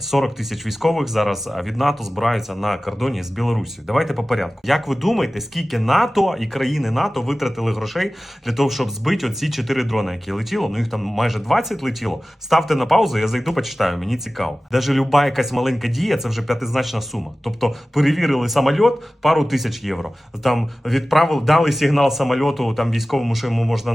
40 тисяч військових зараз від НАТО збираються на кордоні з Білорусі. Давайте по порядку. Як ви думаєте, скільки НАТО і країни НАТО витратили грошей для того, щоб збити оці 4 дрони, які летіло? Ну їх там майже 20 летіло. Ставте на паузу, я зайду, почитаю. Мені цікаво. Даже люба якась маленька дія, це вже п'ятизначна сума. Тобто перевірили самольот пару тисяч євро. Там відправили, дали сигнал самольоту там військовому, що йому можна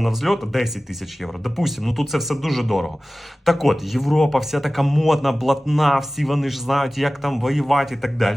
на взльот 10 тисяч євро. Допустим, ну тут це все дуже дорого. Так от, Європа, вся така модна, блатна, всі вони ж знають, як там воювати і так далі.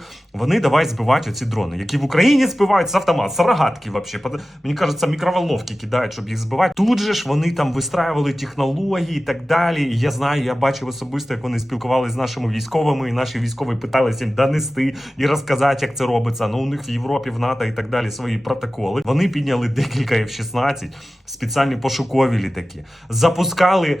Вони давай збивати оці дрони, які в Україні збивають з автомат, з рогатки. Под- Мені кажеться, мікроволновки кидають, щоб їх збивати. Тут же ж вони там вистраювали технології і так далі. І я знаю, я бачив особисто, як вони спілкувалися з нашими військовими, і наші військові питалися їм донести і розказати, як це робиться. Ну у них в Європі, в НАТО і так далі свої протоколи. Вони підняли декілька F-16, спеціальні пошукові літаки, запускали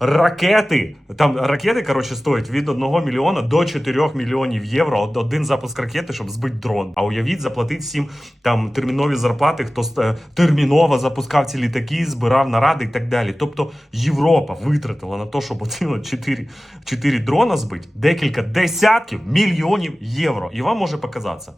ракети. Там ракети, коротше, стоять від 1 мільйона до 4 мільйонів євро. Один запуск ракети, щоб збити дрон. А уявіть, заплатить всім там термінові зарплати, хто е, терміново запускав ці літаки, збирав наради і так далі. Тобто Європа витратила на те, щоб оці 4, 4 дрона збити декілька десятків мільйонів євро. І вам може показатися.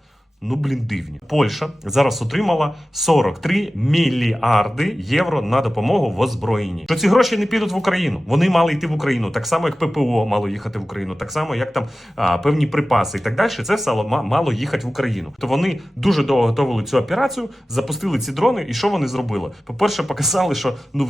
Ну, блін, дивні. Польща зараз отримала 43 мільярди євро на допомогу в озброєнні. Що ці гроші не підуть в Україну. Вони мали йти в Україну, так само як ППО мало їхати в Україну, так само як там а, певні припаси і так далі. Це все мало їхати в Україну. То вони дуже довго готували цю операцію, запустили ці дрони, і що вони зробили? По-перше, показали, що ну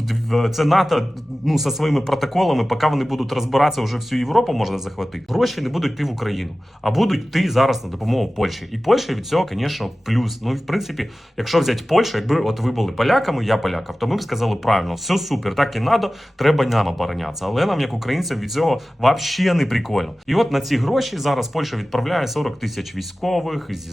це НАТО ну зі своїми протоколами, поки вони будуть розбиратися, вже всю Європу можна захватити. Гроші не будуть йти в Україну, а будуть йти зараз на допомогу Польщі. І Польща від цього, звісно, плюс. Ну і в принципі, якщо взяти Польщу, якби от ви були поляками, я полякав, то ми б сказали правильно, все супер, так і надо, треба нам оборонятися. Але нам, як українцям, від цього взагалі не прикольно. І от на ці гроші зараз Польща відправляє 40 тисяч військових зі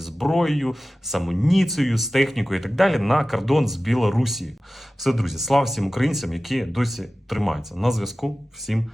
зброєю, з амуніцією, з технікою і так далі на кордон з Білорусією. Все, друзі, слава всім українцям, які досі тримаються. На зв'язку. Всім